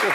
Hey,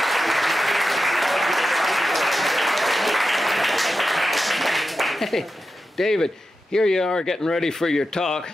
David, here you are getting ready for your talk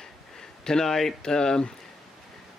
tonight um,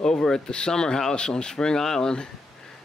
over at the Summer House on Spring Island.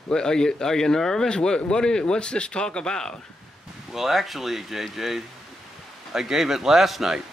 Are you are you nervous? What what is, what's this talk about? Well, actually, JJ, I gave it last night.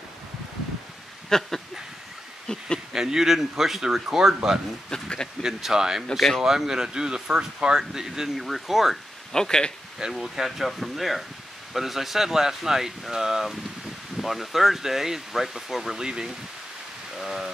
and you didn't push the record button Okay. in time, Okay. so I'm going to do the first part that you didn't record, Okay. and we'll catch up from there. But as I said last night, um, on a Thursday, right before we're leaving, uh,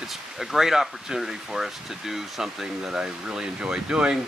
it's a great opportunity for us to do something that I really enjoy doing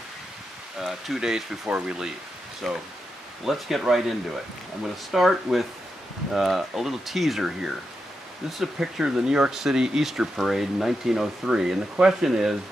uh, two days before we leave. So let's get right into it. I'm going to start with uh, a little teaser here. This is a picture of the New York City Easter Parade in 1903, and the question is,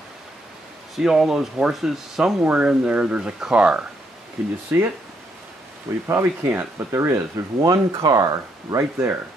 see all those horses? Somewhere in there, there's a car. Can you see it? Well, you probably can't, but there is. There's one car right there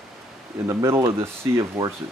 in the middle of this sea of horses.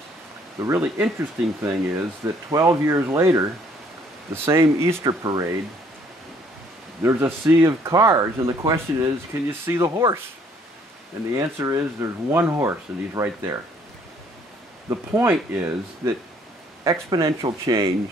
The really interesting thing is that 12 years later, the same Easter parade, there's a sea of cars, and the question is, can you see the horse? And the answer is, there's one horse, and he's right there. The point is that exponential change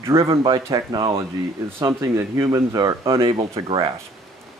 driven by technology is something that humans are unable to grasp.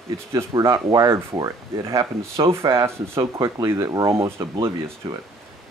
It's just we're not wired for it. It happens so fast and so quickly that we're almost oblivious to it.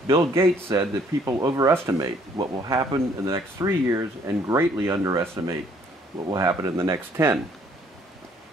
Bill Gates said that people overestimate what will happen in the next three years and greatly underestimate what will happen in the next 10.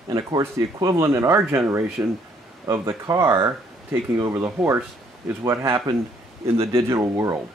And of course, the equivalent in our generation of the car taking over the horse is what happened in the digital world.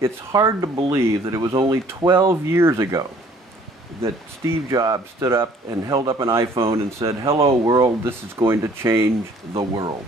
It's hard to believe that it was only 12 years ago that Steve Jobs stood up and held up an iPhone and said, Hello, world, this is going to change the world.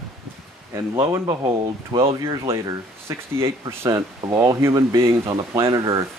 And lo and behold, 12 years later, 68% of all human beings on the planet Earth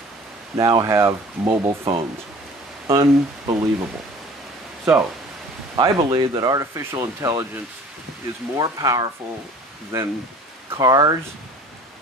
now have mobile phones. Unbelievable. So, I believe that artificial intelligence is more powerful than cars,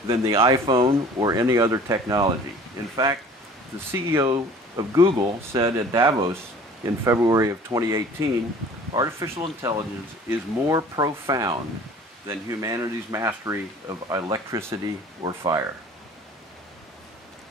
than the iPhone, or any other technology. In fact, the CEO of Google said at Davos in February of 2018 artificial intelligence is more profound than humanity's mastery of electricity or fire.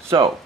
So,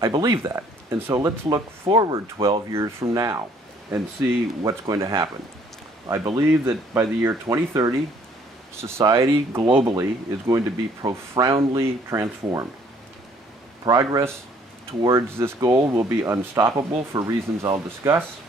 I believe that. And so let's look forward 12 years from now and see what's going to happen. I believe that by the year 2030, society globally is going to be profoundly transformed. Progress towards this goal will be unstoppable for reasons I'll discuss.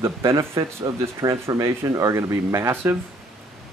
The benefits of this transformation are going to be massive,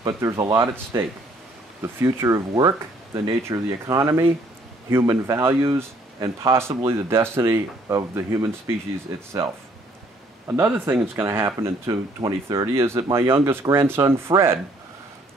but there's a lot at stake. The future of work, the nature of the economy, human values, and possibly the destiny of the human species itself. Another thing that's going to happen in 2030 is that my youngest grandson, Fred,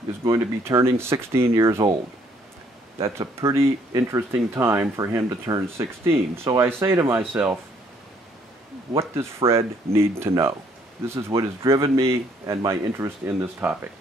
is going to be turning 16 years old. That's a pretty interesting time for him to turn 16. So I say to myself, what does Fred need to know? This is what has driven me and my interest in this topic.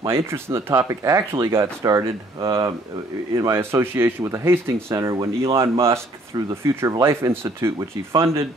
My interest in the topic actually got started uh, in my association with the Hastings Center when Elon Musk, through the Future of Life Institute, which he funded,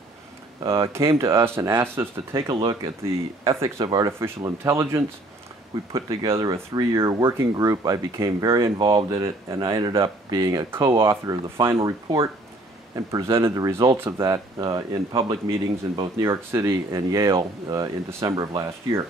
uh, came to us and asked us to take a look at the ethics of artificial intelligence. We put together a three-year working group. I became very involved in it, and I ended up being a co-author of the final report and presented the results of that uh, in public meetings in both New York City and Yale uh, in December of last year.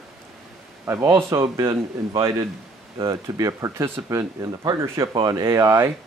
I've also been invited uh, to be a participant in the Partnership on AI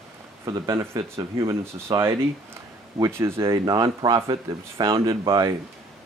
for the Benefits of Human and Society, which is a nonprofit that was founded by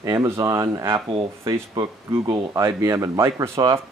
Amazon, Apple, Facebook, Google, IBM, and Microsoft.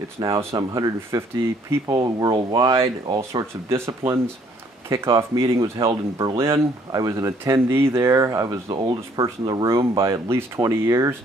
It's now some 150 people worldwide, all sorts of disciplines. Kickoff meeting was held in Berlin. I was an attendee there. I was the oldest person in the room by at least 20 years.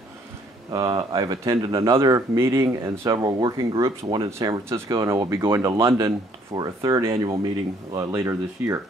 Uh, I've attended another meeting and several working groups, one in San Francisco, and I will be going to London for a third annual meeting uh, later this year.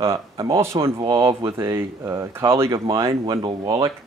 Uh, I'm also involved with a uh, colleague of mine, Wendell Wallach,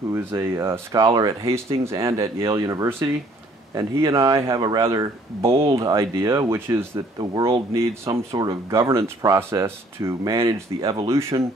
who is a uh, scholar at Hastings and at Yale University. And he and I have a rather bold idea, which is that the world needs some sort of governance process to manage the evolution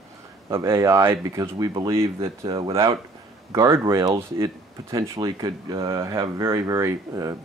of AI because we believe that uh, without guardrails, it potentially could uh, have very, very uh,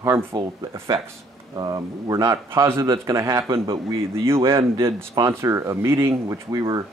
harmful effects. Um, we're not positive that's going to happen, but we, the UN did sponsor a meeting which we were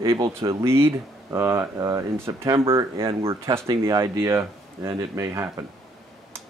able to lead uh, uh, in September, and we're testing the idea, and it may happen.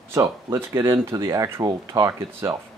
So let's get into the actual talk itself.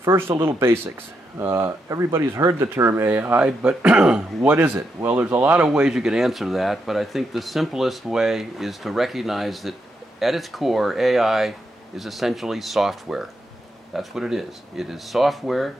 First, a little basics. Uh, everybody's heard the term AI, but what is it? Well, there's a lot of ways you could answer that, but I think the simplest way is to recognize that at its core, AI is essentially software. That's what it is. It is software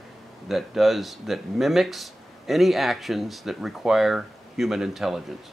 that does that mimics any actions that require human intelligence.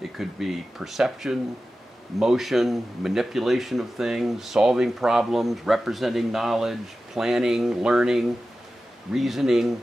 It could be perception, motion, manipulation of things, solving problems, representing knowledge, planning, learning, reasoning,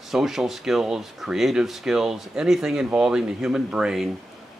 social skills, creative skills, anything involving the human brain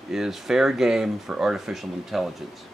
is fair game for artificial intelligence.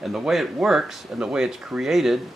And the way it works and the way it's created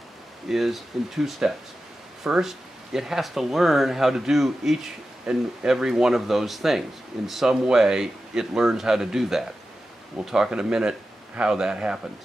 is in two steps. First, it has to learn how to do each and every one of those things. In some way, it learns how to do that. We'll talk in a minute how that happens.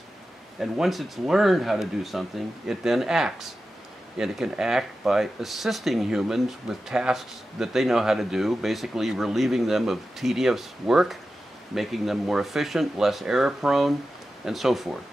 And once it's learned how to do something, it then acts and it can act by assisting humans with tasks that they know how to do, basically relieving them of tedious work, making them more efficient, less error prone, and so forth.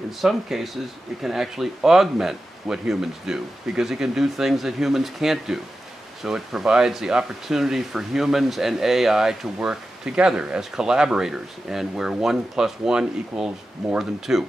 In some cases, it can actually augment what humans do because it can do things that humans can't do. So it provides the opportunity for humans and AI to work together as collaborators and where one plus one equals more than two.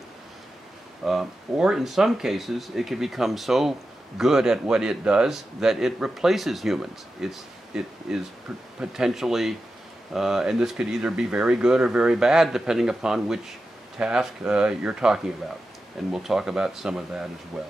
Uh, or in some cases, it can become so good at what it does that it replaces humans. It's, it is potentially, uh, and this could either be very good or very bad depending upon which task uh, you're talking about. And we'll talk about some of that as well.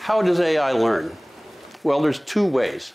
How does AI learn? Well, there's two ways.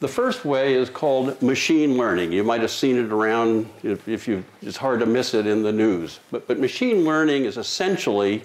The first way is called machine learning. You might have seen it around if, if you, it's hard to miss it in the news. But, but machine learning is essentially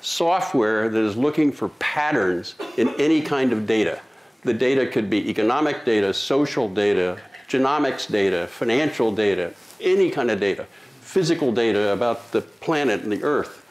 software that is looking for patterns in any kind of data. The data could be economic data, social data, genomics data, financial data, any kind of data, physical data about the planet and the earth.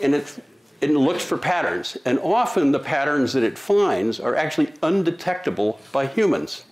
And it, it looks for patterns. And often the patterns that it finds are actually undetectable by humans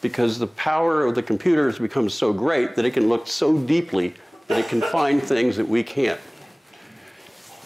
because the power of the computer has become so great that it can look so deeply that it can find things that we can't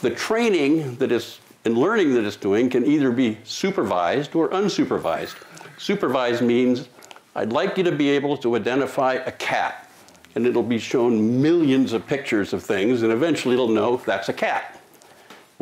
the training that is and learning that it's doing can either be supervised or unsupervised. Supervised means I'd like you to be able to identify a cat, and it'll be shown millions of pictures of things, and eventually it'll know that's a cat.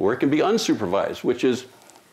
Or it can be unsupervised, which is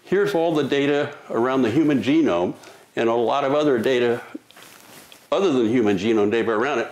here's all the data around the human genome and a lot of other data other than human genome data around it.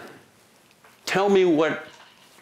Tell me what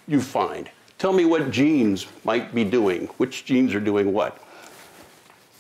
you find. Tell me what genes might be doing, which genes are doing what.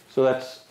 So that's,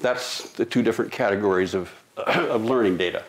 that's the two different categories of, of learning data.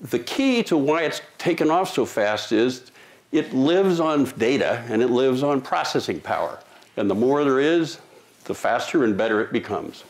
The key to why it's taken off so fast is it lives on data and it lives on processing power. And the more there is, the faster and better it becomes.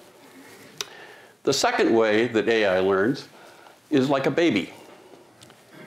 The second way that AI learns is like a baby.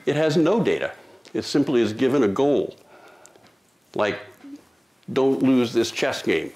It has no data. It simply is given a goal like, don't lose this chess game.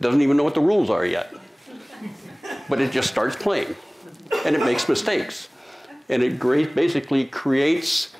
Doesn't even know what the rules are yet. But it just starts playing. And it makes mistakes. And it basically creates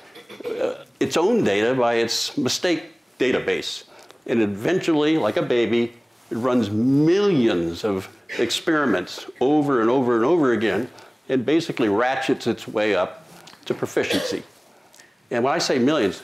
uh, its own data by its mistake database. And eventually, like a baby, it runs millions of experiments over and over and over again and basically ratchets its way up to proficiency. And when I say millions,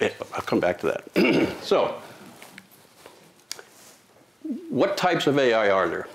eh, I'll come back to that. so, what types of AI are there?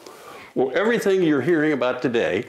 Well, everything you're hearing about today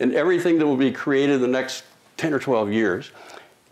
and everything that will be created in the next 10 or 12 years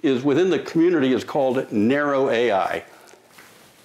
is within the community is called narrow AI.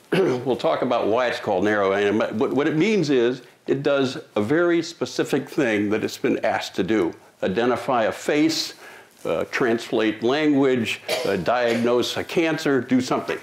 we'll talk about why it's called narrow AI. But what it means is it does a very specific thing that it's been asked to do. Identify a face, uh, translate language, uh, diagnose a cancer, do something.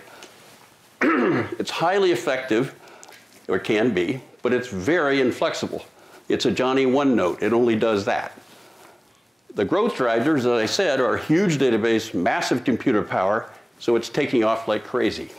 it's highly effective, or can be, but it's very inflexible. It's a Johnny one note. It only does that. The growth drivers, as I said, are a huge database, massive computer power, so it's taking off like crazy.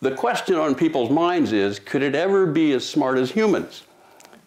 The question on people's minds is, could it ever be as smart as humans?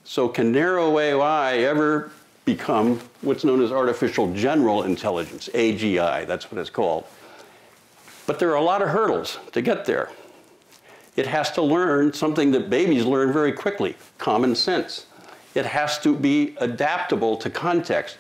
So can narrow AI ever become what's known as artificial general intelligence, AGI, that's what it's called. But there are a lot of hurdles to get there. It has to learn something that babies learn very quickly, common sense. It has to be adaptable to context.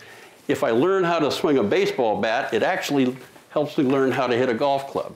If I learn how to swing a baseball bat, it actually helps me learn how to hit a golf club.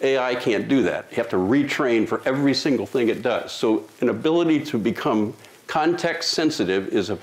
AI can't do that. You have to retrain for every single thing it does. So an ability to become context sensitive is a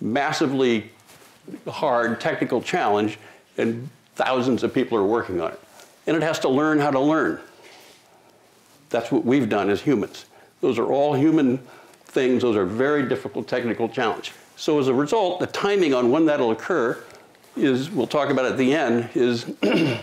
massively hard technical challenge, and thousands of people are working on it. And it has to learn how to learn. That's what we've done as humans. Those are all human things. Those are very difficult technical challenge. So as a result, the timing on when that'll occur is, we'll talk about at the end, is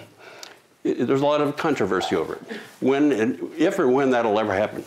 there's a lot of controversy over it. When and if or when that'll ever happen.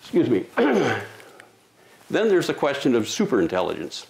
Excuse me. then there's the question of superintelligence.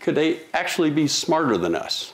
Could they actually be smarter than us?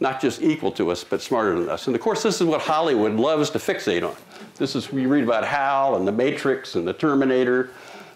Not just equal to us, but smarter than us. And of course, this is what Hollywood loves to fixate on. This is, we read about HAL and the Matrix and the Terminator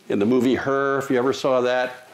in the movie Her, if you ever saw that.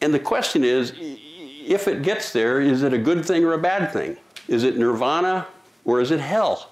And the question is, if it gets there, is it a good thing or a bad thing? Is it nirvana or is it hell?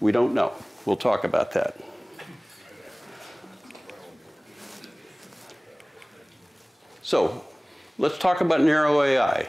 We don't know. We'll talk about that. So, let's talk about narrow AI,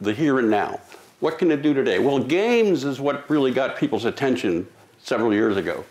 the here and now. What can it do today? Well, games is what really got people's attention several years ago.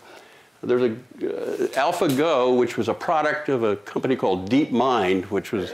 There's a uh, AlphaGo, which was a product of a company called DeepMind, which was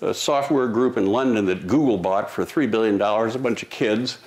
a software group in London that Google bought for $3 billion, a bunch of kids.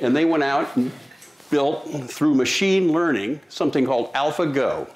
And they went out and built, through machine learning, something called AlphaGo.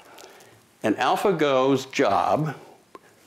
And AlphaGo's job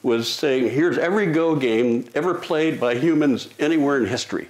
was saying, here's every Go game ever played by humans anywhere in history.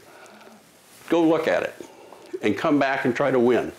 Go look at it and come back and try to win.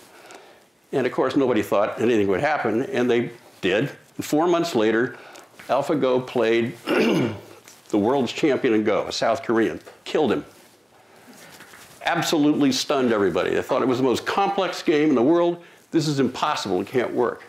And of course, nobody thought anything would happen, and they did. Four months later, AlphaGo played the world's champion in Go, a South Korean, killed him. Absolutely stunned everybody. They thought it was the most complex game in the world. This is impossible, it can't work.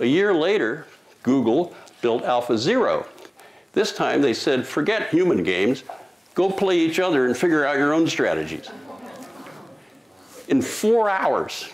A year later, Google built AlphaZero. This time they said, forget human games, go play each other and figure out your own strategies. In four hours,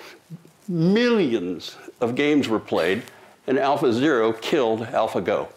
millions of games were played, and AlphaZero killed AlphaGo.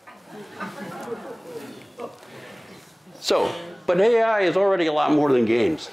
so, but AI is already a lot more than games.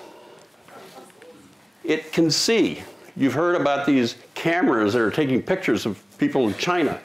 It can see. You've heard about these cameras that are taking pictures of people in China.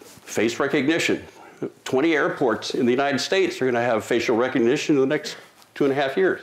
Face recognition. 20 airports in the United States are going to have facial recognition in the next two and a half years.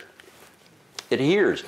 It hears.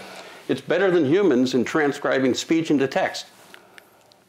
It's better than humans in transcribing speech into text.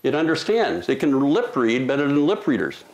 It understands. It can lip read better than lip readers.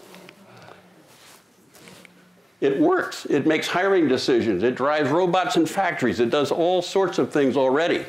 It works. It makes hiring decisions. It drives robots in factories. It does all sorts of things already.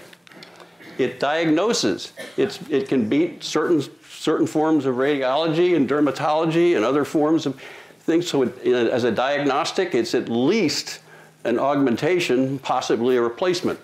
It diagnoses. It's, it can beat certain, certain forms of radiology and dermatology and other forms of things. So, it, as a diagnostic, it's at least an augmentation, possibly a replacement.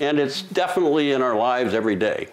And it's definitely in our lives every day.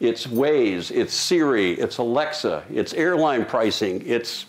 It's Waze, it's Siri, it's Alexa, it's airline pricing, it's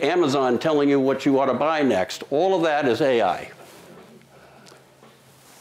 Amazon telling you what you ought to buy next. All of that is AI.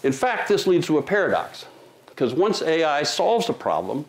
In fact, this leads to a paradox, because once AI solves a problem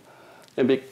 and be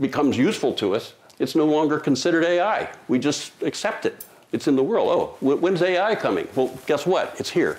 becomes useful to us, it's no longer considered AI. We just accept it. It's in the world. Oh, when's AI coming? Well, guess what? It's here.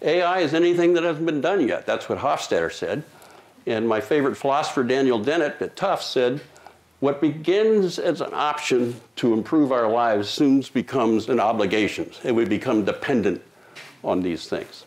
AI is anything that hasn't been done yet. That's what Hofstadter said. And my favorite philosopher, Daniel Dennett at Tufts, said, what begins as an option to improve our lives soon becomes an obligation, and we become dependent on these things.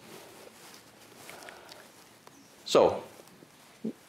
So,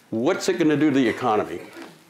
what's it going to do to the economy?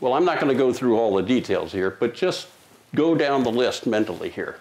Well, I'm not going to go through all the details here, but just go down the list mentally here.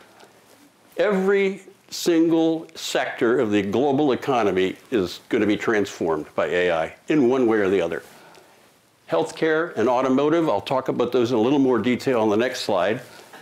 Every single sector of the global economy is going to be transformed by AI in one way or the other. Healthcare and automotive, I'll talk about those in a little more detail on the next slide,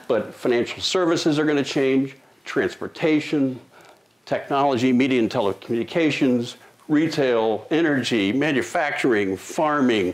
but financial services are going to change, transportation, technology, media and telecommunications, retail, energy, manufacturing, farming.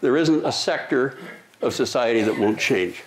There isn't a sector of society that won't change.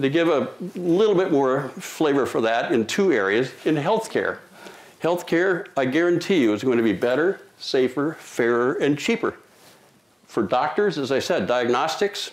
To give a little bit more flavor for that in two areas, in healthcare. Healthcare, I guarantee you, is going to be better, safer, fairer, and cheaper. For doctors, as I said, diagnostics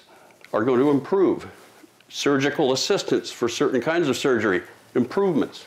are going to improve. Surgical assistance for certain kinds of surgery, improvements.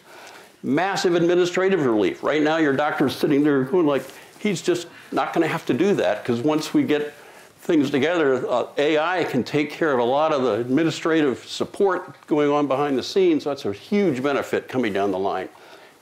Massive administrative relief. Right now, your doctor's sitting there going like, he's just not going to have to do that because once we get things together, uh, AI can take care of a lot of the administrative support going on behind the scenes. That's a huge benefit coming down the line.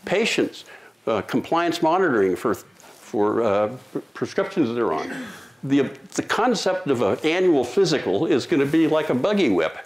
Patients, uh, compliance monitoring for, for uh, prescriptions they're on the, the concept of an annual physical is going to be like a buggy whip.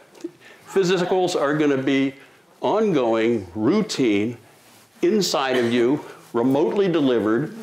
Physicals are going to be ongoing, routine, inside of you, remotely delivered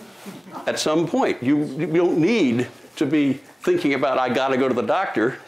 at some point. You, you don't need to be thinking about, I got to go to the doctor.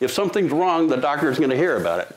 If something's wrong, the doctor is to hear about it.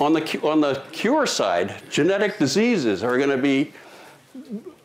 On the, on the cure side, genetic diseases are going to be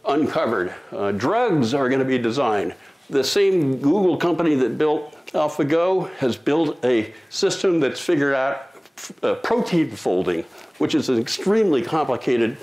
uncovered. Uh, drugs are to be designed the same Google company that built AlphaGo has built a system that's figured out uh, protein folding, which is an extremely complicated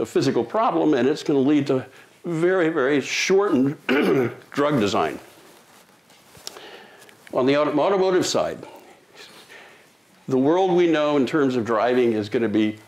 uh, physical problem, and it's going to lead to very, very shortened drug design. On the automotive side, the world we know in terms of driving is going to be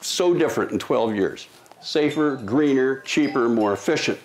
so different in 12 years. Safer, greener, cheaper, more efficient.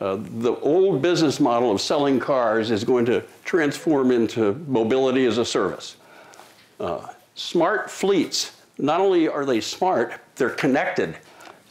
Uh, the old business model of selling cars is going to transform into mobility as a service. Uh, smart fleets, not only are they smart, they're connected.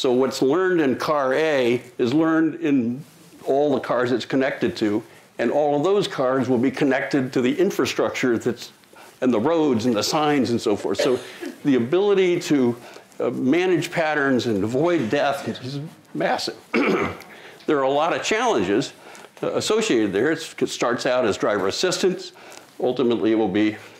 So what's learned in car A is learned in all the cars it's connected to, and all of those cars will be connected to the infrastructure that's and the roads and the signs and so forth. So the ability to uh, manage patterns and avoid death is massive. There are a lot of challenges uh, associated there. It's, it starts out as driver assistance. Ultimately, it will be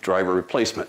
driver replacement.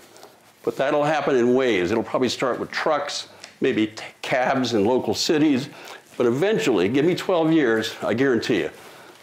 But that'll happen in waves. It'll probably start with trucks, maybe cabs in local cities. But eventually, give me 12 years, I guarantee you,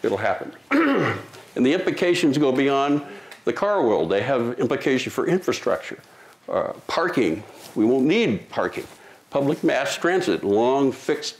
it'll happen. and the implications go beyond the car world. They have implications for infrastructure, uh, parking. We won't need parking. Public mass transit, long fixed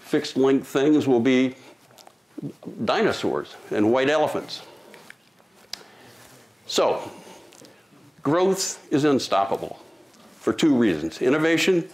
fixed length things will be dinosaurs and white elephants. So, growth is unstoppable for two reasons innovation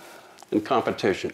and competition.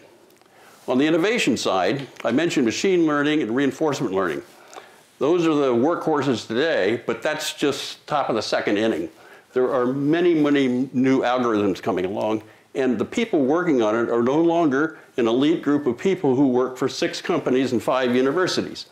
On the innovation side, I mentioned machine learning and reinforcement learning. Those are the workhorses today, but that's just top of the second inning. There are many, many new algorithms coming along, and the people working on it are no longer an elite group of people who work for six companies and five universities.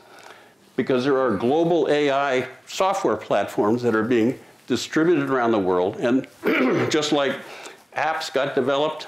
Because there are global AI software platforms that are being distributed around the world. And just like apps got developed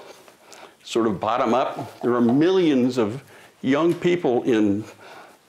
sort of bottom up, there are millions of young people in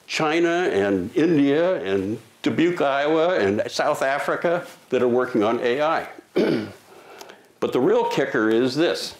China and India and Dubuque, Iowa, and South Africa that are working on AI. but the real kicker is this.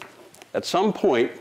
At some point,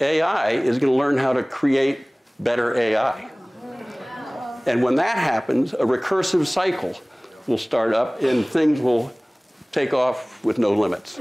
AI is going to learn how to create better AI. And when that happens, a recursive cycle will start up and things will take off with no limits.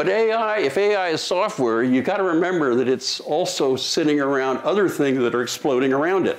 But AI, if AI is software, you've got to remember that it's also sitting around other things that are exploding around it.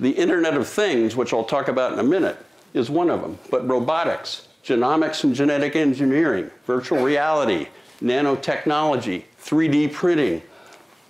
The Internet of Things, which I'll talk about in a minute, is one of them. But robotics, genomics and genetic engineering, virtual reality, nanotechnology, 3D printing,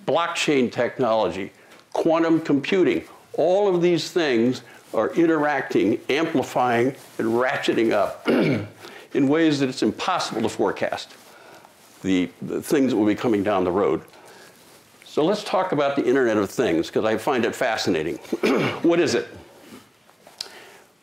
blockchain technology, quantum computing. All of these things are interacting, amplifying, and ratcheting up in ways that it's impossible to forecast the, the things that will be coming down the road. So let's talk about the Internet of Things, because I find it fascinating. what is it?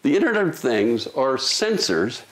The Internet of Things are sensors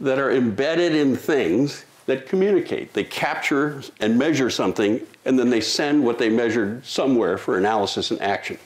that are embedded in things that communicate. They capture and measure something, and then they send what they measured somewhere for analysis and action.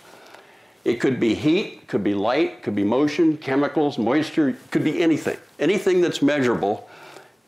It could be heat, could be light, could be motion, chemicals, moisture, could be anything. Anything that's measurable,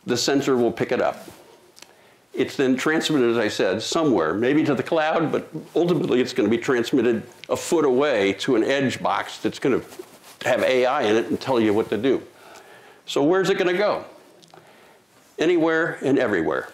the sensor will pick it up. It's then transmitted, as I said, somewhere, maybe to the cloud, but ultimately it's going to be transmitted a foot away to an edge box that's going to have AI in it and tell you what to do. So where's it going to go? Anywhere and everywhere.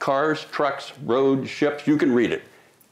Cars, trucks, roads, ships, you can read it.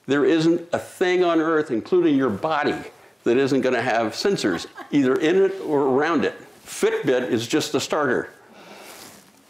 There isn't a thing on earth, including your body, that isn't going to have sensors, either in it or around it. Fitbit is just the starter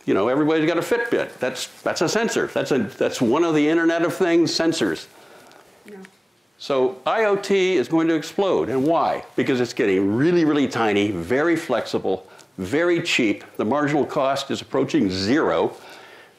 you know, everybody's got a Fitbit. That's, that's a sensor. That's, a, that's one of the Internet of Things sensors. So IoT is going to explode. And why? Because it's getting really, really tiny, very flexible, very cheap. The marginal cost is approaching zero.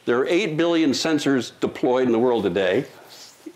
There are 8 billion sensors deployed in the world today.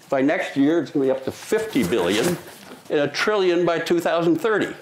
By next year, it's going to be up to 50 billion and a trillion by 2030.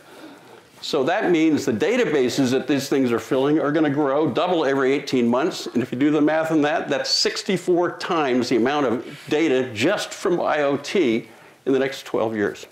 So that means the databases that these things are filling are going to grow, double every 18 months. And if you do the math on that, that's 64 times the amount of data just from IoT in the next 12 years.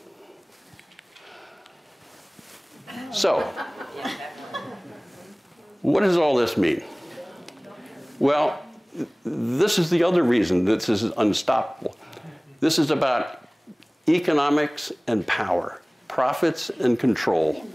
So, what does all this mean? Well, this is the other reason this is unstoppable. This is about economics and power, profits and control.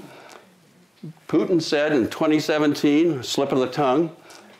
Putin said in 2017, slip of the tongue,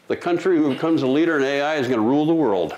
the country who becomes a leader in AI is going to rule the world.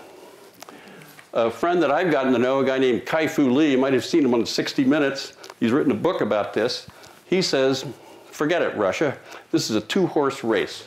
A friend that I've gotten to know, a guy named Kai-Fu Lee, you might have seen him on 60 Minutes. He's written a book about this. He says, forget it, Russia. This is a two-horse race.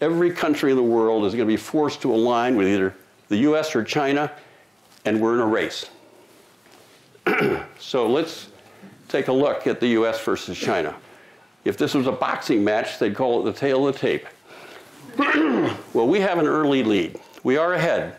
Every country in the world is going to be forced to align with either the US or China, and we're in a race. so let's take a look at the US versus China. If this was a boxing match, they'd call it the tale of the tape. well, we have an early lead. We are ahead.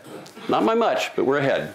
Not by much, but we're ahead.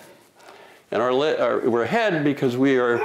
And our, our, we're ahead because we are,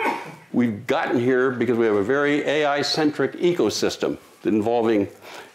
we've gotten here because we have a very AI-centric ecosystem involving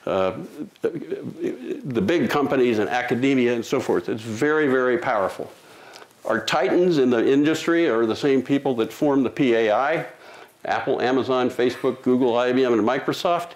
uh, the big companies and academia and so forth. It's very, very powerful. Our titans in the industry are the same people that form the PAI, Apple, Amazon, Facebook, Google, IBM, and Microsoft,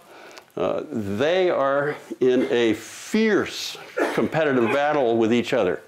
uh, they are in a fierce competitive battle with each other.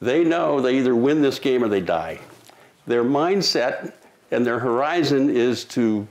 They know they either win this game or they die. Their mindset and their horizon is to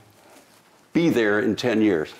be there in 10 years.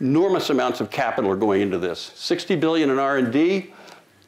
Enormous amounts of capital are going into this. 60 billion in R&D,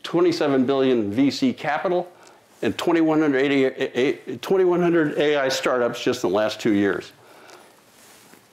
27 billion VC capital, and 2,100 AI startups just in the last two years.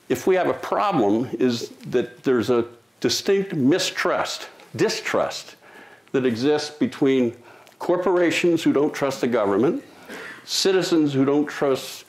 If we have a problem is that there's a distinct mistrust, distrust that exists between corporations who don't trust the government, citizens who don't trust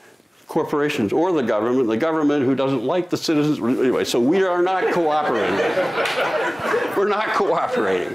corporations or the government, the government who doesn't like the citizens. Anyway, so we are not cooperating. We're not cooperating.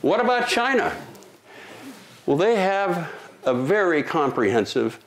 What about China? Well, they have a very comprehensive,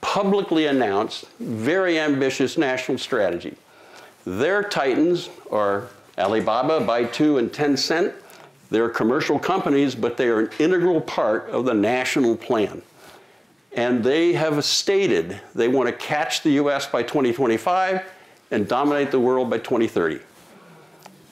publicly announced, very ambitious national strategy. Their titans are Alibaba, Baidu, and Tencent. They're commercial companies, but they are an integral part of the national plan. And they have stated they want to catch the US by 2025 and dominate the world by 2030.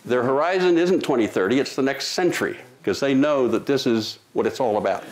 Their horizon isn't 2030, it's the next century because they know that this is what it's all about.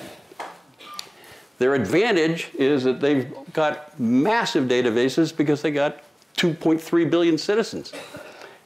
Their advantage is that they've got massive databases because they got 2.3 billion citizens.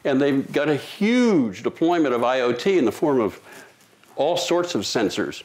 And they've got a huge deployment of IoT in the form of all sorts of sensors,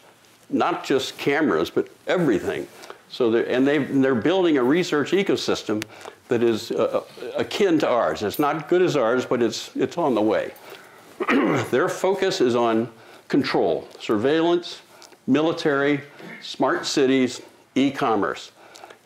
not just cameras, but everything. So they're, and they they're building a research ecosystem that is uh, uh, akin to ours. It's not good as ours, but it's, it's on the way. Their focus is on control, surveillance, military, smart cities, e-commerce.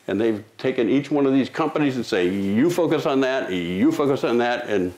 And they've taken each one of these companies and say, you focus on that, you focus on that, and,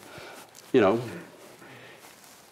you know,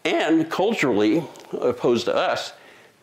and culturally, opposed to us,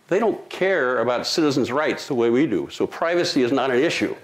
they don't care about citizens' rights the way we do. So privacy is not an issue.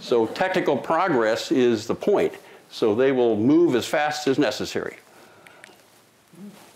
So technical progress is the point. So they will move as fast as necessary.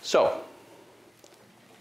So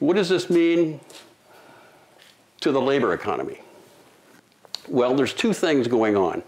what does this mean to the labor economy? Well, there's two things going on.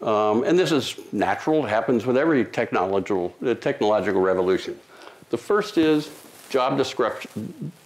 Um, and this is natural, it happens with every technological, uh, technological revolution. The first is job.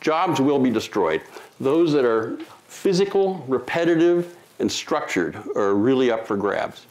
Jobs will be destroyed. Those that are physical, repetitive, and structured are really up for grabs.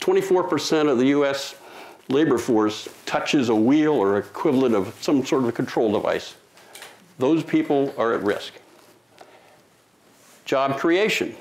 24% of the US labor force touches a wheel or equivalent of some sort of control device. Those people are at risk. Job creation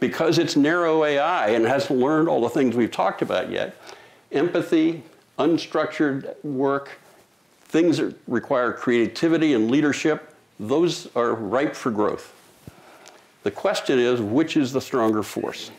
because it's narrow AI and hasn't learned all the things we've talked about yet, empathy, unstructured work, things that require creativity and leadership, those are ripe for growth. The question is, which is the stronger force?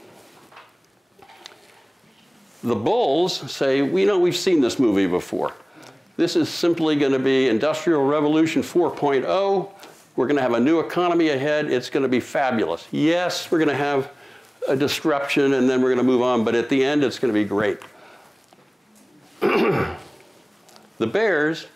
The bulls say, we know we've seen this movie before. This is simply going to be Industrial Revolution 4.0. We're going to have a new economy ahead. It's going to be fabulous. Yes, we're going to have a disruption and then we're going to move on, but at the end, it's going to be great. the bears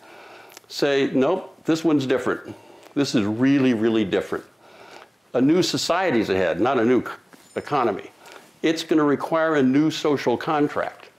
say, nope, this one's different. This is really, really different. A new society's ahead, not a new economy. It's going to require a new social contract.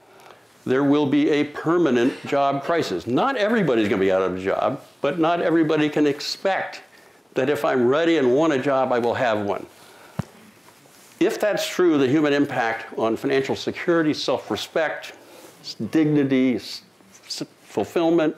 There will be a permanent job crisis. Not everybody's going to be out of a job, but not everybody can expect that if I'm ready and want a job, I will have one. If that's true, the human impact on financial security, self-respect, dignity, fulfillment,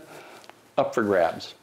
up for grabs.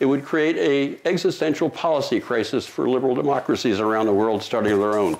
It would create a existential policy crisis for liberal democracies around the world starting their own.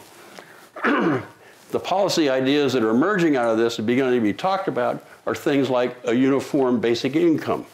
the policy ideas that are emerging out of this and beginning to be talked about are things like a uniform basic income.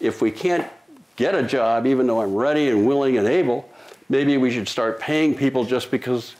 If we can't get a job, even though I'm ready and willing and able, maybe we should start paying people just because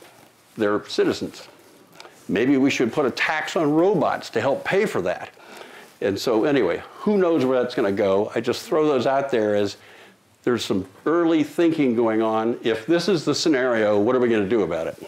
they're citizens. Maybe we should put a tax on robots to help pay for that. And so, anyway, who knows where that's going to go? I just throw those out there as there's some early thinking going on. If this is the scenario, what are we going to do about it?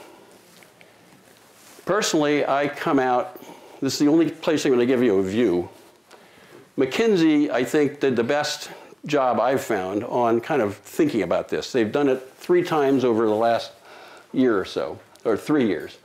Personally, I come out, this is the only place I'm going to give you a view. McKinsey, I think, did the best job I've found on kind of thinking about this. They've done it three times over the last year or so, or three years.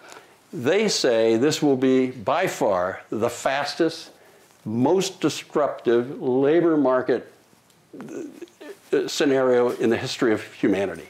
They say this will be by far the fastest, most disruptive labor market uh, scenario in the history of humanity.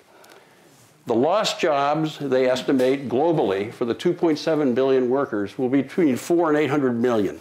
The lost jobs, they estimate globally, for the 2.7 billion workers will be between 4 and 800 million.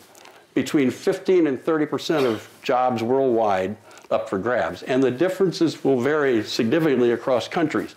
Between 15 and 30 percent of jobs worldwide up for grabs. And the differences will vary significantly across countries,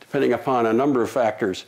depending upon a number of factors,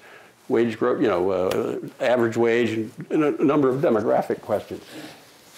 wage growth, you know, uh, average wage, and, and, a number of demographic questions.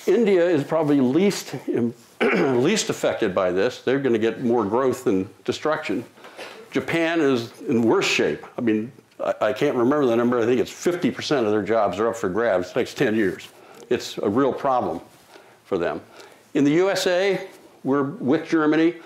India is probably least, least affected by this. They're going to get more growth than destruction. Japan is in worse shape. I mean, I, can't remember the number. I think it's 50% of their jobs are up for grabs next 10 years. It's a real problem for them. In the USA, we're with Germany.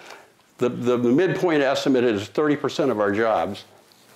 The, the, the midpoint estimate is 30% of our jobs,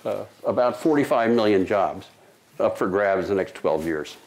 uh, about 45 million jobs up for grabs in the next 12 years.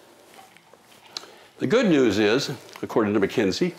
The good news is, according to McKinsey,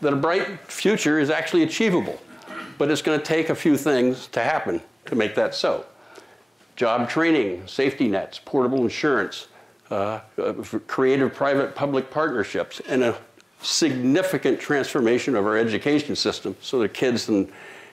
that a bright future is actually achievable, but it's going to take a few things to happen to make that so. Job training, safety nets, portable insurance, uh, uh, creative private public partnerships, and a significant transformation of our education system so that kids can,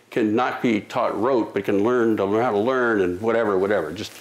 can not be taught rote, but can learn to learn how to learn and whatever, whatever. Just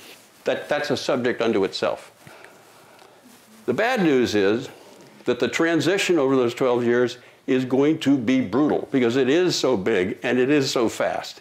that, that's a subject unto itself. The bad news is that the transition over those 12 years is going to be brutal because it is so big and it is so fast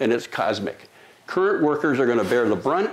and it's cosmic. Current workers are going to bear the brunt,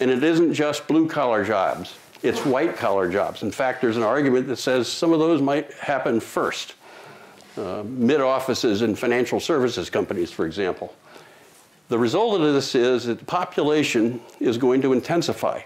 and it isn't just blue collar jobs. It's white collar jobs. In fact, there's an argument that says some of those might happen first. Uh, mid offices in financial services companies, for example. The result of this is that the population is going to intensify.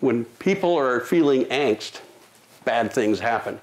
When people are feeling angst, bad things happen.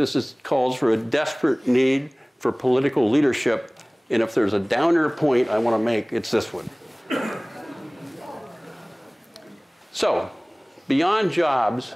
This is, calls for a desperate need for political leadership. And if there's a downer point I want to make, it's this one. So, Beyond jobs,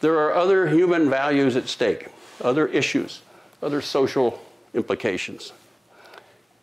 there are other human values at stake, other issues, other social implications.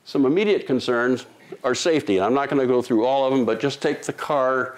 Some immediate concerns are safety. And I'm not going to go through all of them, but just take the car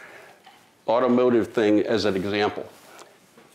automotive thing as an example.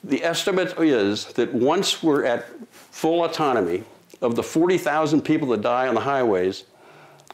The estimate is that once we're at full autonomy, of the 40,000 people that die on the highways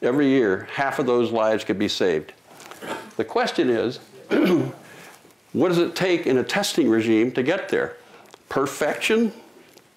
every year, half of those lives could be saved. The question is, what does it take in a testing regime to get there? Perfection?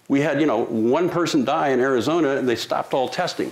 We had, you know, one person die in Arizona and they stopped all testing.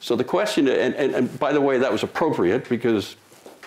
So the question, and, and, and by the way, that was appropriate because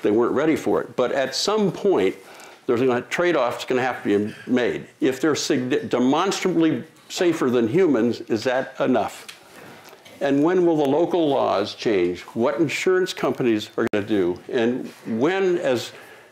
they weren't ready for it. But at some point, there's a trade-off that's going to have to be made. If they're demonstrably safer than humans, is that enough? And when will the local laws change? What insurance companies are going to do? And when, as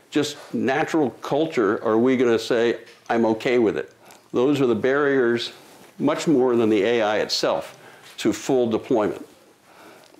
just natural culture, are we going to say, I'm okay with it? Those are the barriers, much more than the AI itself, to full deployment.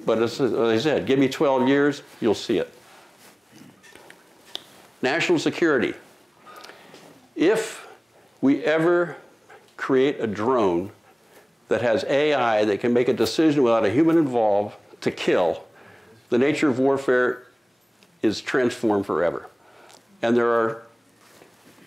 But as I said, give me 12 years, you'll see it. National security. If we ever create a drone that has AI that can make a decision without a human involved to kill, the nature of warfare is transformed forever. And there are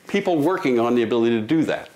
people working on the ability to do that.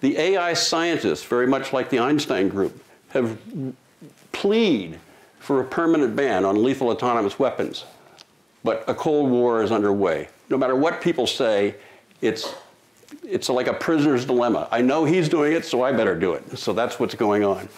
The AI scientists, very much like the Einstein group, have plead for a permanent ban on lethal autonomous weapons. But a Cold War is underway. No matter what people say, it's, it's like a prisoner's dilemma. I know he's doing it, so I better do it. So that's what's going on.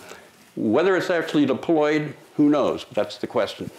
Whether it's actually deployed, who knows? That's the question.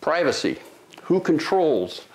Privacy. Who controls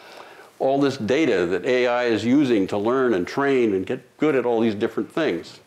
all this data that AI is using to learn and train and get good at all these different things?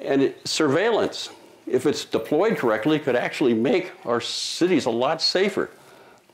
And surveillance if it's deployed correctly, could actually make our cities a lot safer.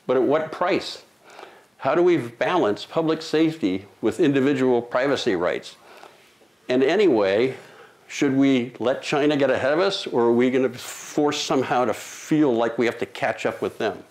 But at what price? How do we balance public safety with individual privacy rights? And anyway, should we let China get ahead of us, or are we going to force somehow to feel like we have to catch up with them?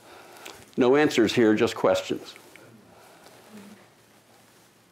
No answers here, just questions.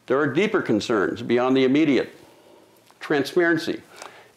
There are deeper concerns beyond the immediate. Transparency.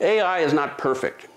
AI is not perfect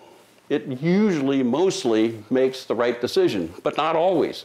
it usually mostly makes the right decision, but not always.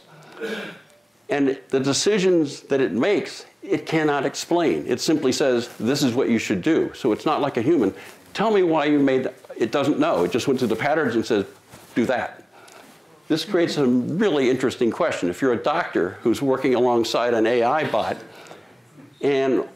And the decisions that it makes, it cannot explain. It simply says, this is what you should do. So it's not like a human. Tell me why you made that. It doesn't know. It just went through the patterns and says, do that. This creates a really interesting question. If you're a doctor who's working alongside an AI bot and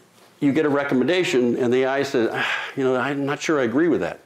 you get a recommendation and the AI says, ah, you know, I'm not sure I agree with that.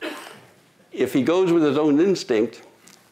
If he goes with his own instinct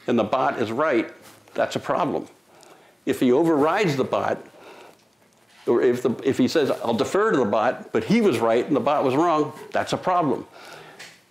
and the bot is right, that's a problem. If he overrides the bot, or if, the, if he says, I'll defer to the bot, but he was right and the bot was wrong, that's a problem.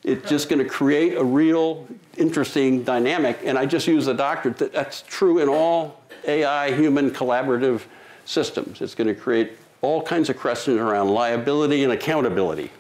It's just going to create a real interesting dynamic. And I just use the doctor. That's true in all AI human collaborative systems. It's going to create all kinds of questions around liability and accountability.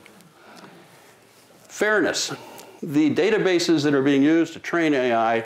Fairness the databases that are being used to train AI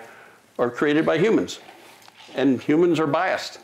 are created by humans, and humans are biased.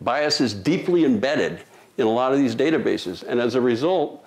Bias is deeply embedded in a lot of these databases, and as a result,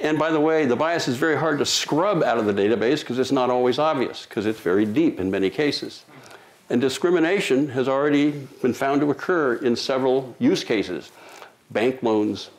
and by the way, the bias is very hard to scrub out of the database because it's not always obvious, because it's very deep in many cases. And discrimination has already been found to occur in several use cases. Bank loans,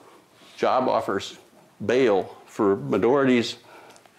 job offers, bail for minorities,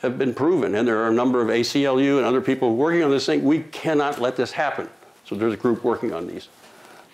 have been proven, and there are a number of ACLU and other people working on this thing. We cannot let this happen. So there's a group working on these.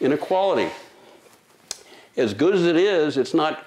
Inequality. As good as it is, it's not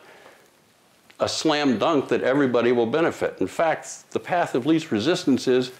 a slam dunk that everybody will benefit. In fact, the path of least resistance is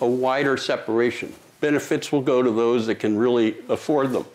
a wider separation. Benefits will go to those that can really afford them.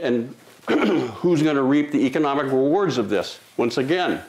And who's going to reap the economic rewards of this? Once again,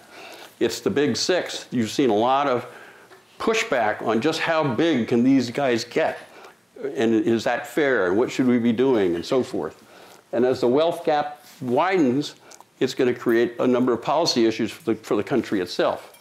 it's the big six. You've seen a lot of pushback on just how big can these guys get? And is that fair? And what should we be doing? And so forth. And as the wealth gap widens, it's going to create a number of policy issues for the, for the country itself.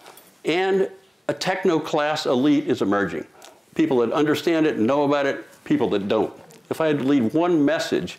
And a techno class elite is emerging. People that understand it and know about it, people that don't. If I had to leave one message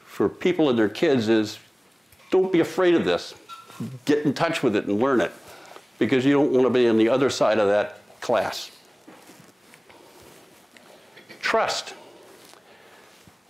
for people and their kids is don't be afraid of this. Get in touch with it and learn it because you don't want to be on the other side of that class. Trust.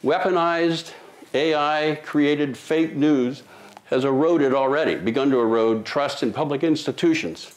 Weaponized AI created fake news has eroded already, begun to erode trust in public institutions.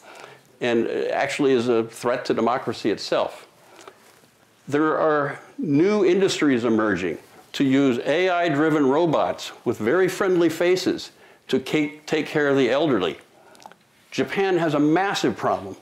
and actually is a threat to democracy itself. There are new industries emerging to use AI-driven robots with very friendly faces to take care of the elderly. Japan has a massive problem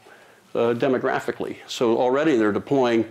uh, demographically. So already they're deploying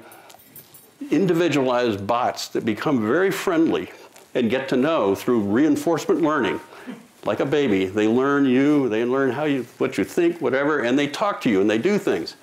individualized bots that become very friendly and get to know through reinforcement learning. Like a baby, they learn you, they learn how you, what you think, whatever, and they talk to you and they do things.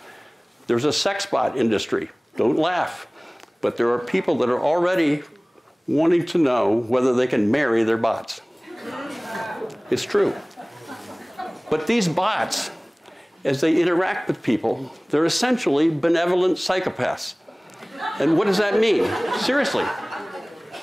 There's a sex bot industry. Don't laugh. But there are people that are already wanting to know whether they can marry their bots. It's true. But these bots, as they interact with people, they're essentially benevolent psychopaths. And what does that mean? Seriously.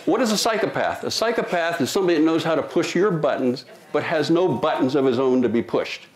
What is a psychopath? A psychopath is somebody that knows how to push your buttons, but has no buttons of his own to be pushed.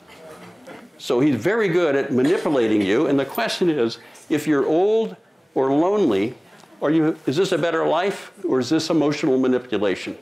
So he's very good at manipulating you. And the question is if you're old or lonely, are you, is this a better life or is this emotional manipulation?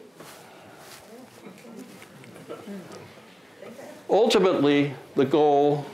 Ultimately, the goal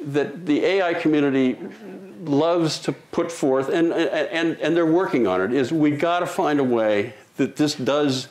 that the AI community loves to put forth, and, and, and they're working on it, is we've got to find a way that this does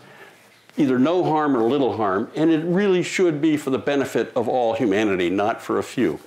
either no harm or little harm, and it really should be for the benefit of all humanity, not for a few.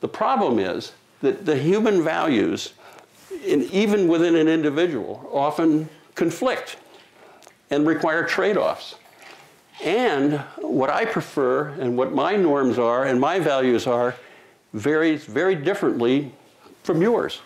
The problem is that the human values, in, even within an individual, often conflict and require trade offs. And what I prefer and what my norms are and my values are varies very differently from yours.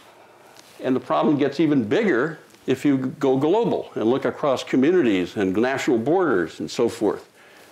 And the problem gets even bigger if you go global and look across communities and national borders and so forth.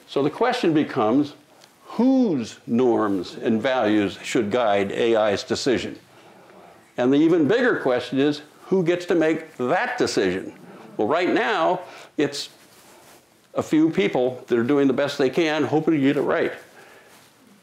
So the question becomes whose norms and values should guide AI's decision? And the even bigger question is who gets to make that decision? Well, right now, it's a few people that are doing the best they can, hoping to get it right.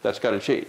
That's got to change.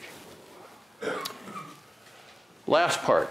Last part.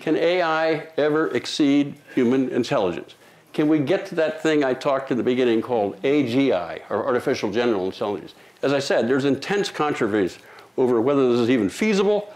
Can AI ever exceed human intelligence? Can we get to that thing I talked in the beginning called AGI, or Artificial General Intelligence? As I said, there's intense controversy over whether this is even feasible,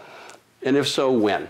and if so, when.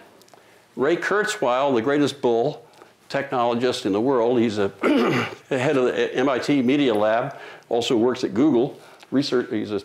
Ray Kurzweil, the greatest bull technologist in the world, he's a head of the MIT Media Lab, also works at Google, research, he's a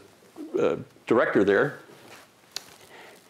uh, director there,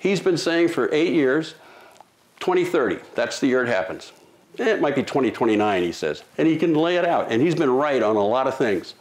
He's been saying for eight years, 2030, that's the year it happens. It might be 2029, he says. And he can lay it out. And he's been right on a lot of things.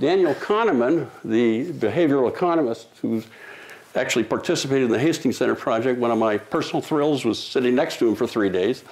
Daniel Kahneman, the behavioral economist who's actually participated in the Hastings Center project, one of my personal thrills was sitting next to him for three days.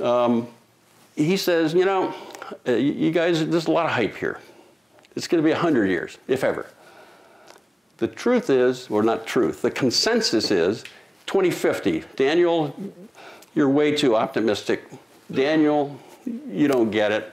Um, he says, you know, uh, you guys, there's a lot of hype here. It's going to be 100 years, if ever. The truth is, or not truth, the consensus is 2050. Daniel, you're way too optimistic. Daniel, you don't get it.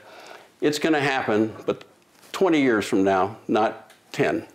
It's going to happen, but 20 years from now, not 10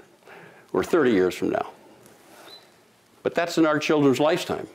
or 30 years from now. But that's in our children's lifetime.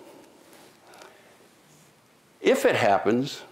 If it happens,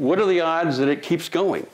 what are the odds that it keeps going?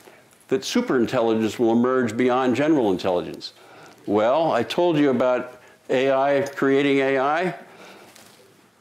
That superintelligence will emerge beyond general intelligence? Well, I told you about AI creating AI.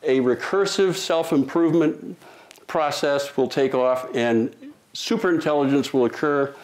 A recursive self-improvement process will take off and superintelligence will occur.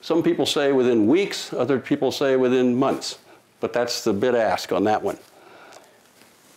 Some people say within weeks, other people say within months, but that's the bid ask on that one.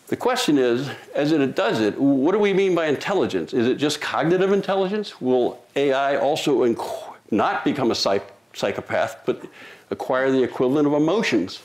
The question is, as it does it, what do we mean by intelligence? Is it just cognitive intelligence? Will AI also not become a psych psychopath, but acquire the equivalent of emotions?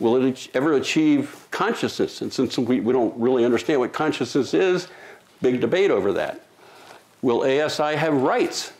Will it ever achieve consciousness? And since we, we don't really understand what consciousness is, big debate over that. Will ASI have rights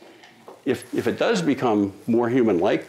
if, if it does become more human like?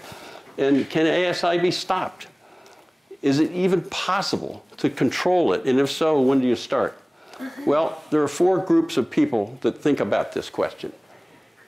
And can ASI be stopped? Is it even possible to control it? And if so, when do you start? Well, there are four groups of people that think about this question.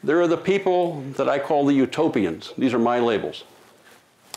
There are the people that I call the utopians. These are my labels.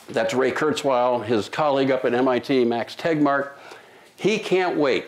That's Ray Kurzweil, his colleague up at MIT, Max Tegmark. He can't wait.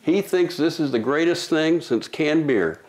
He thinks this is the greatest thing since canned beer,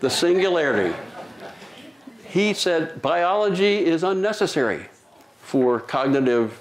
the singularity. He said biology is unnecessary for cognitive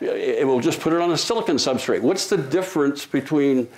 It will just put it on a silicon substrate. What's the difference between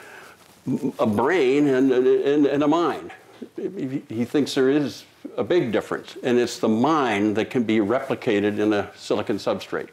a brain and, and, and a mind? He thinks there is a big difference, and it's the mind that can be replicated in a silicon substrate.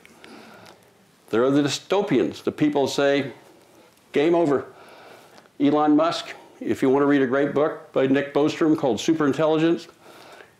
There are the dystopians. The people say, game over. Elon Musk, if you want to read a great book by Nick Bostrom called Superintelligence,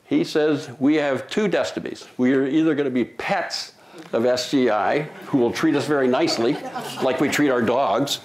he says we have two destinies. We are either going to be pets of SGI, who will treat us very nicely, like we treat our dogs,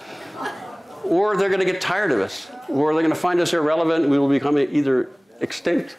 or they're going to get tired of us, or they're going to find us irrelevant and we will become either extinct.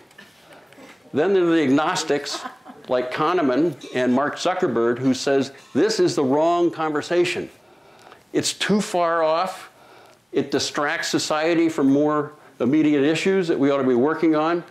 Then there are the agnostics, like Kahneman and Mark Zuckerberg, who says this is the wrong conversation. It's too far off. It distracts society from more immediate issues that we ought to be working on.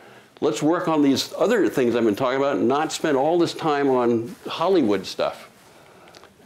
Let's work on these other things I've been talking about and not spend all this time on Hollywood stuff.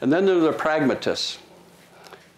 And then there are the pragmatists.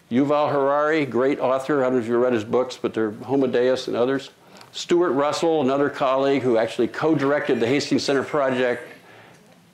Yuval Harari, great author. I don't know if you read his books, but they're Homo Deus and others. Stuart Russell, another colleague who actually co-directed the Hastings Center project.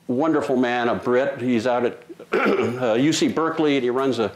Wonderful man, a Brit. He's out at uh, UC Berkeley and he runs a,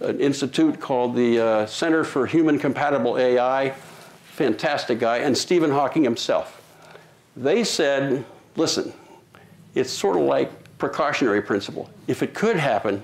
an institute called the uh, Center for Human Compatible AI. Fantastic guy. And Stephen Hawking himself. They said, listen, it's sort of like precautionary principle. If it could happen,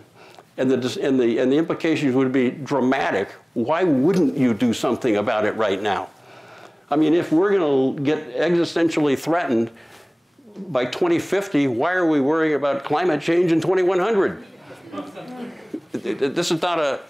and the, and, the, and the implications would be dramatic, why wouldn't you do something about it right now? I mean, if we're going to get existentially threatened by 2050, why are we worrying about climate change in 2100? this is not a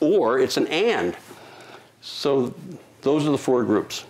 or, it's an and. So those are the four groups.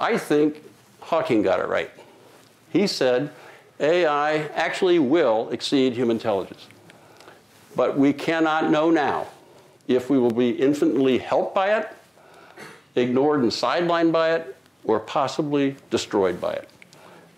I think Hawking got it right. He said AI actually will exceed human intelligence. But we cannot know now if we will be infinitely helped by it, ignored and sidelined by it, or possibly destroyed by it.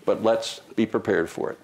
But let's be prepared for it.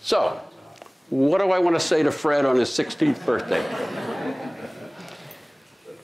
So, what do I want to say to Fred on his 16th birthday?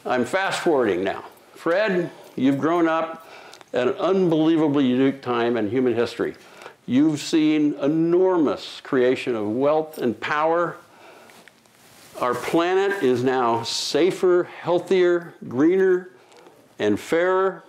I'm fast forwarding now. Fred, you've grown up an unbelievably unique time in human history. You've seen enormous creation of wealth and power. Our planet is now safer, healthier, greener, and fairer,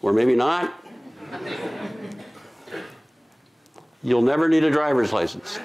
or maybe not. You'll never need a driver's license.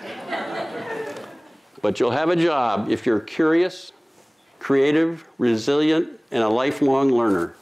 But you'll have a job if you're curious, creative, resilient, and a lifelong learner.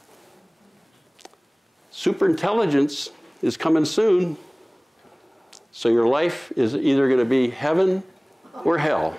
Superintelligence is coming soon. So your life is either going to be heaven or hell.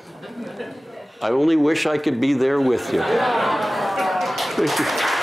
I only wish I could be there with you. Thank you.